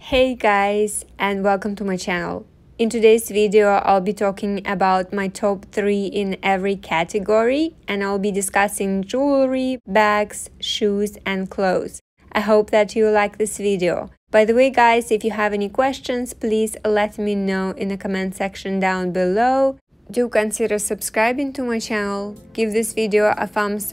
Hey guys and welcome to my channel. In today's video I'll be talking about my top 3 in every category and I'll be discussing jewelry, bags, shoes and clothes. I hope that you like this video. By the way guys, if you have any questions, please let me know in the comment section down below do consider subscribing to my channel, give this video a thumbs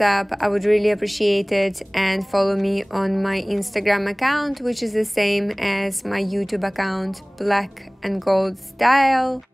up, I would really appreciate it, and follow me on my Instagram account, which is the same as my YouTube account, Black and Gold Style.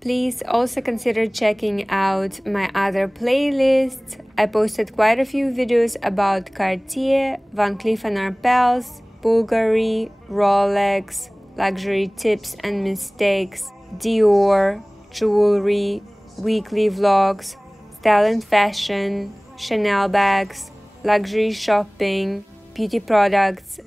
Please also consider checking out my other playlists. I posted quite a few videos about Cartier, Van Cleef & Arpels, Bulgari, Rolex, luxury tips and mistakes, Dior, jewelry, weekly vlogs, style and fashion, Chanel bags, luxury shopping, beauty products,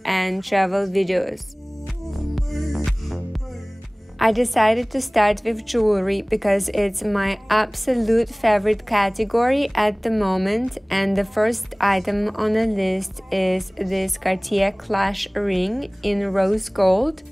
and travel videos. I decided to start with jewelry because it's my absolute favorite category at the moment and the first item on the list is this Cartier Clash ring in rose gold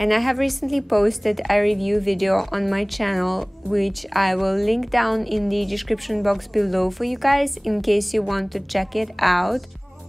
and I have recently posted a review video on my channel which I will link down in the description box below for you guys in case you want to check it out.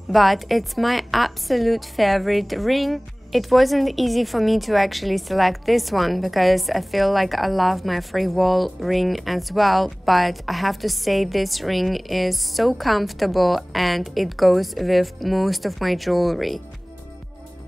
But it's my absolute favorite ring. It wasn't easy for me to actually select this one because I feel like I love my Frivole ring as well, but I have to say this ring is so comfortable and it goes with most of my jewelry.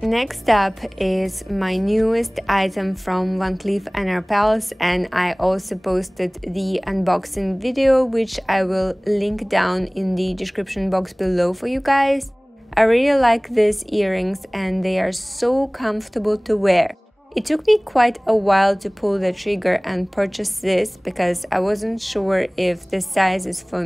Next up is my newest item from Van Cleef & Arpels and I also posted the unboxing video which I will link down in the description box below for you guys. I really like these earrings and they are so comfortable to wear. It took me quite a while to pull the trigger and purchase this because I wasn't sure if the size is for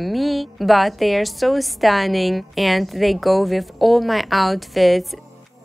me, but they are so stunning and they go with all my outfits.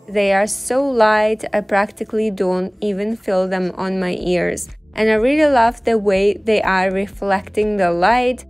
They are so light, I practically don't even feel them on my ears. And I really love the way they are reflecting the light.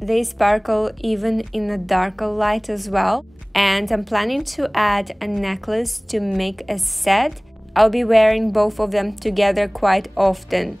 They sparkle even in a darker light as well. And I'm planning to add a necklace to make a set. I'll be wearing both of them together quite often.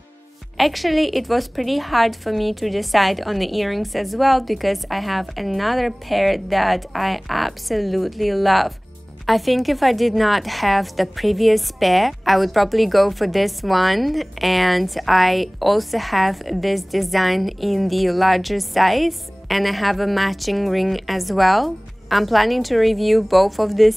Actually, it was pretty hard for me to decide on the earrings as well because I have another pair that I absolutely love. I think if I did not have the previous pair, I would probably go for this one. And I also have this design in the larger size and I have a matching ring as well. I'm planning to review both of these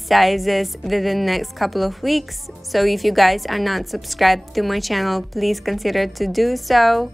sizes within the next couple of weeks, so if you guys are not subscribed to my channel, please consider to do so.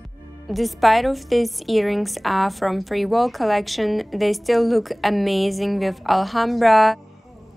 Despite of these earrings are from Frivole collection, they still look amazing with Alhambra,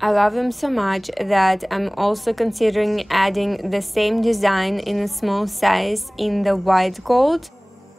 I love them so much that I'm also considering adding the same design in a small size in the white gold.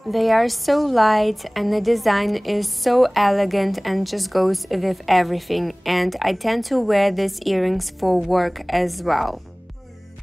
They are so light and the design is so elegant and just goes with everything and I tend to wear these earrings for work as well.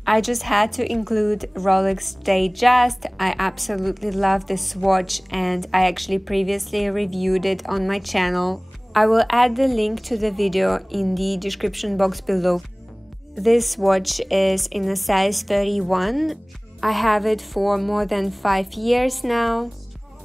I just had to include Rolex Datejust. I absolutely love this watch and I actually previously reviewed it on my channel I will add the link to the video in the description box below. This watch is in a size 31. I have it for more than 5 years now.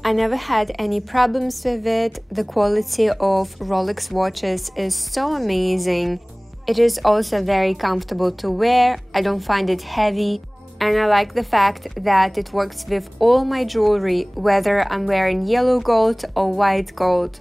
I never had any problems with it. The quality of Rolex watches is so amazing. It is also very comfortable to wear. I don't find it heavy. And I like the fact that it works with all my jewelry, whether I'm wearing yellow gold or white gold.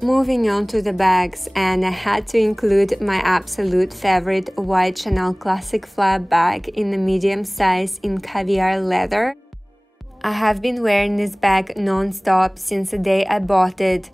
Moving on to the bags, and I had to include my absolute favorite white Chanel Classic Flap bag in the medium size in caviar leather. I have been wearing this bag non-stop since the day I bought it.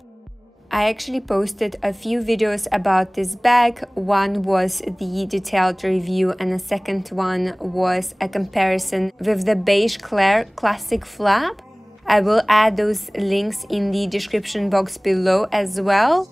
I actually posted a few videos about this bag. One was the detailed review and the second one was a comparison with the Beige Clair Classic Flap. I will add those links in the description box below as well.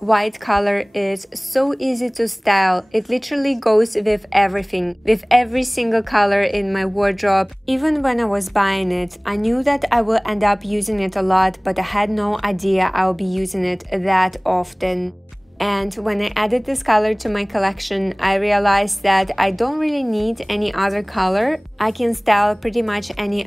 White color is so easy to style. It literally goes with everything, with every single color in my wardrobe. Even when I was buying it, I knew that I will end up using it a lot, but I had no idea I'll be using it that often. And when I added this color to my collection, I realized that I don't really need any other color. I can style pretty much any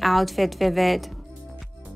outfit with it.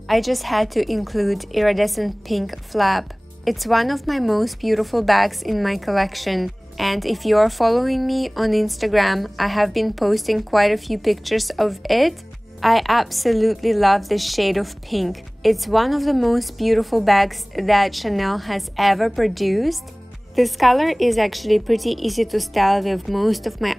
I just had to include iridescent pink flap. It's one of my most beautiful bags in my collection and if you are following me on Instagram, I have been posting quite a few pictures of it. I absolutely love the shade of pink. It's one of the most beautiful bags that Chanel has ever produced. This color is actually pretty easy to style with most of my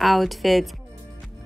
outfits.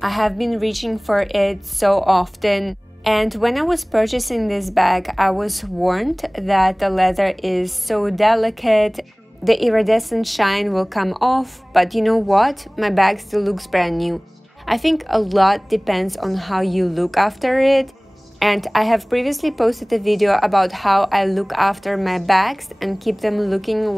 I have been reaching for it so often. And when I was purchasing this bag, I was warned that the leather is so delicate the iridescent shine will come off, but you know what? My bag still looks brand new. I think a lot depends on how you look after it. And I have previously posted a video about how I look after my bags and keep them looking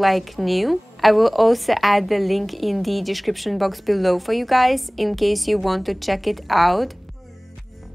like new. I will also add the link in the description box below for you guys in case you want to check it out.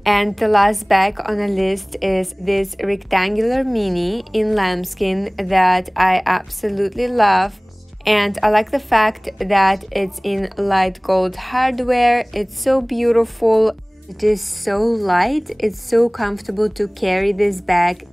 And the last bag on the list is this rectangular mini in lambskin that I absolutely love. And I like the fact that it's in light gold hardware. It's so beautiful. It is so light. It's so comfortable to carry this bag.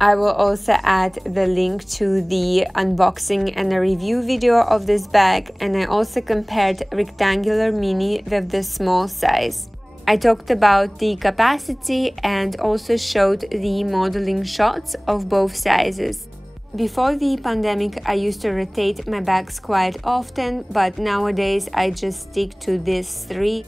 I will also add the link to the unboxing and a review video of this bag and I also compared rectangular mini with the small size. I talked about the capacity and also showed the modeling shots of both sizes. Before the pandemic, I used to rotate my bags quite often, but nowadays I just stick to these three,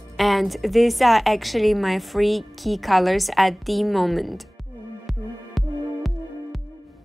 and these are actually my three key colors at the moment.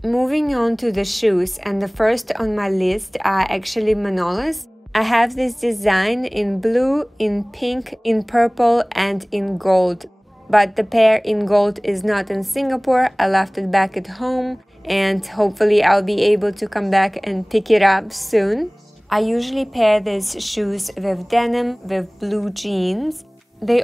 Moving on to the shoes, and the first on my list are actually Manolos. I have this design in blue, in pink, in purple and in gold. But the pair in gold is not in Singapore, I left it back at home and hopefully I'll be able to come back and pick it up soon. I usually pair these shoes with denim, with blue jeans. They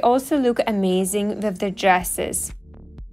also look amazing with the dresses.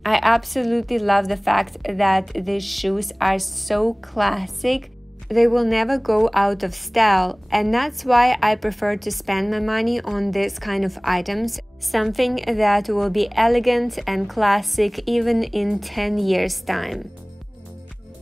I absolutely love the fact that these shoes are so classic they will never go out of style, and that's why I prefer to spend my money on this kind of items, something that will be elegant and classic even in 10 years' time.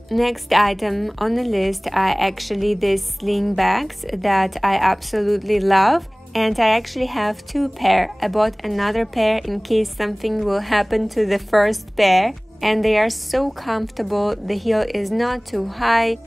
Next item on the list are actually these slingbacks that I absolutely love and I actually have two pair. I bought another pair in case something will happen to the first pair and they are so comfortable. The heel is not too high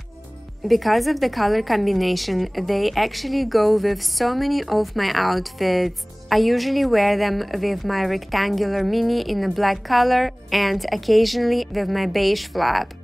because of the color combination, they actually go with so many of my outfits. I usually wear them with my rectangular mini in a black color and occasionally with my beige flap.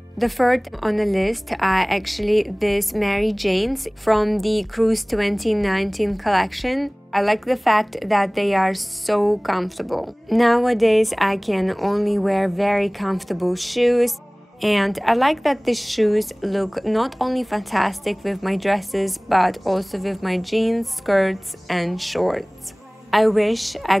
The third on the list are actually these Mary Janes from the Cruise 2019 collection. I like the fact that they are so comfortable. Nowadays, I can only wear very comfortable shoes and I like that these shoes look not only fantastic with my dresses but also with my jeans, skirts and shorts. I wish I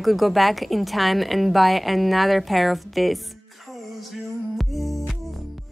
could go back in time and buy another pair of these.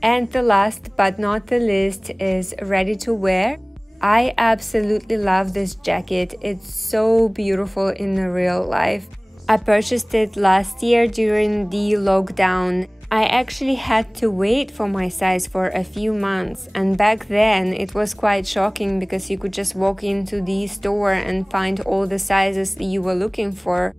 And the last but not the least is ready to wear. I absolutely love this jacket. It's so beautiful in real life. I purchased it last year during the lockdown I actually had to wait for my size for a few months, and back then it was quite shocking because you could just walk into the store and find all the sizes you were looking for.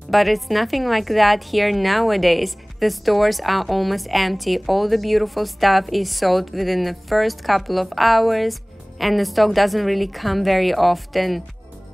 But it's nothing like that here nowadays. The stores are almost empty, all the beautiful stuff is sold within the first couple of hours, and the stock doesn't really come very often.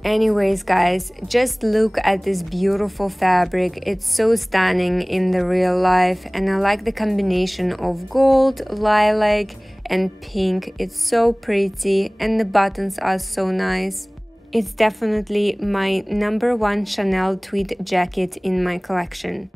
Anyways, guys, just look at this beautiful fabric. It's so stunning in the real life, and I like the combination of gold, lilac, and pink. It's so pretty, and the buttons are so nice. It's definitely my number one Chanel tweed jacket in my collection.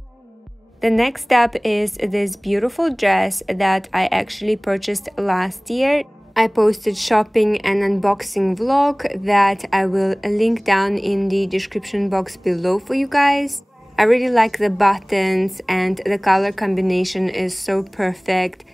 The next step is this beautiful dress that I actually purchased last year. I posted shopping and unboxing vlog that I will link down in the description box below for you guys. I really like the buttons and the color combination is so perfect.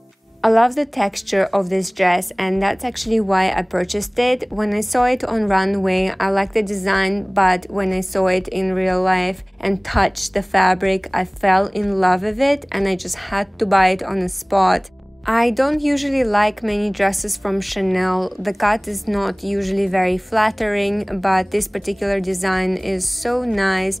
I love the texture of this dress and that's actually why I purchased it. When I saw it on runway, I liked the design, but when I saw it in real life and touched the fabric, I fell in love with it and I just had to buy it on the spot. I don't usually like many dresses from Chanel. The cut is not usually very flattering, but this particular design is so nice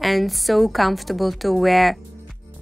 and so comfortable to wear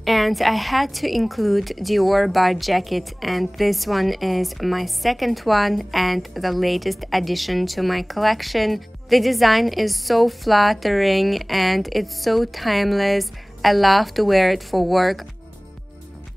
and I had to include Dior bar jacket and this one is my second one and the latest addition to my collection. The design is so flattering and it's so timeless. I love to wear it for work.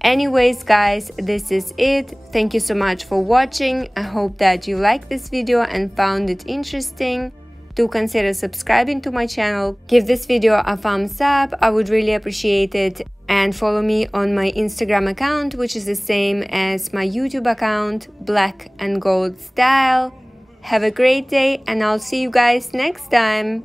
Anyways guys, this is it. Thank you so much for watching. I hope that you liked this video and found it interesting do consider subscribing to my channel, give this video a thumbs up, I would really appreciate it and follow me on my Instagram account, which is the same as my YouTube account, Black and Gold Style. Have a great day, and I'll see you guys next time.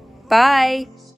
Bye!